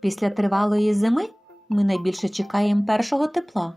Після тривалої зими ми найбільше чекаємо першого тепла.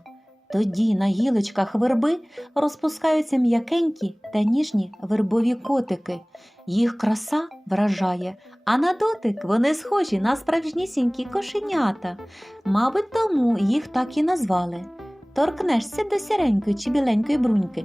Тоді на гілочках верби розпускаються м'якенькі та ніжні вербові котики. Їх краса вражає, а на дотик вони схожі на справжнісінькі кошенята. Мабуть, тому їх так і назвали. Торкнешся до сіренької чи біленької бруньки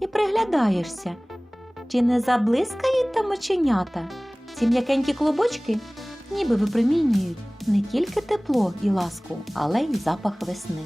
і приглядаєшся. Чи не заблискають там оченята? Ці м'якенькі клубочки ніби випромінюють не тільки тепло і ласку, але й запах весни.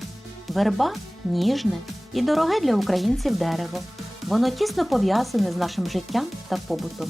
Верба ніжне і дороге для українців дерево. Воно тісно пов'язане з нашим життям та побутом.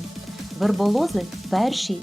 Верболози перші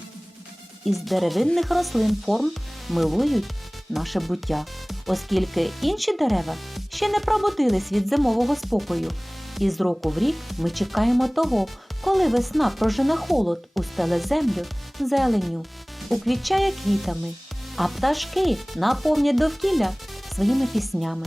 із деревинних рослин форм милують наше буття, оскільки інші дерева ще не пробудились від зимового спокою. І з року в рік ми чекаємо того, коли весна прожене холод, устеле землю зеленню, уквітчає квітами, а пташки наповнять довкілля своїми піснями.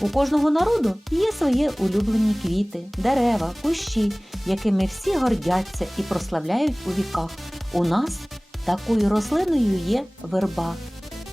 У кожного народу є свої улюблені квіти, дерева, кущі, якими всі гордяться і прославляють у віках. У нас такою рослиною є верба,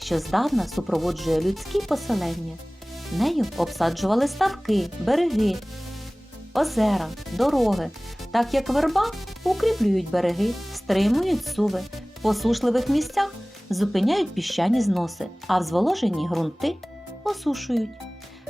що здавна супроводжує людські поселення. Нею обсаджували ставки, береги, озера, дороги, так як верба укріплюють береги, стримують суви, посушливих місцях зупиняють піщані зноси, а в зволожені ґрунти осушують.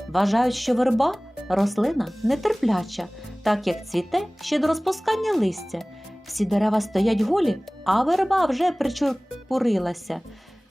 Вважають, що верба рослина нетерпляча, так як цвіте ще до розпускання листя. Всі дерева стоять голі, а верба вже причепурилася,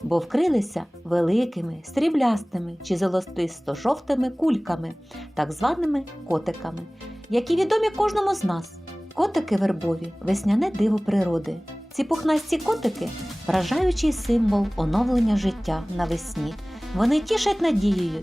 бо вкрилися великими, сріблястими чи золотисто-жовтими кульками, так званими котиками, які відомі кожному з нас. Котики вербові весняне диво природи. Ці пухнасті котики вражаючий символ оновлення життя навесні. Вони тішать надією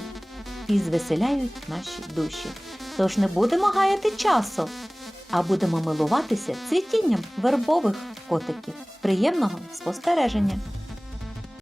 і звеселяють наші душі. Тож не будемо гаяти часу, а будемо милуватися цвітінням вербових котиків. Приємного спостереження!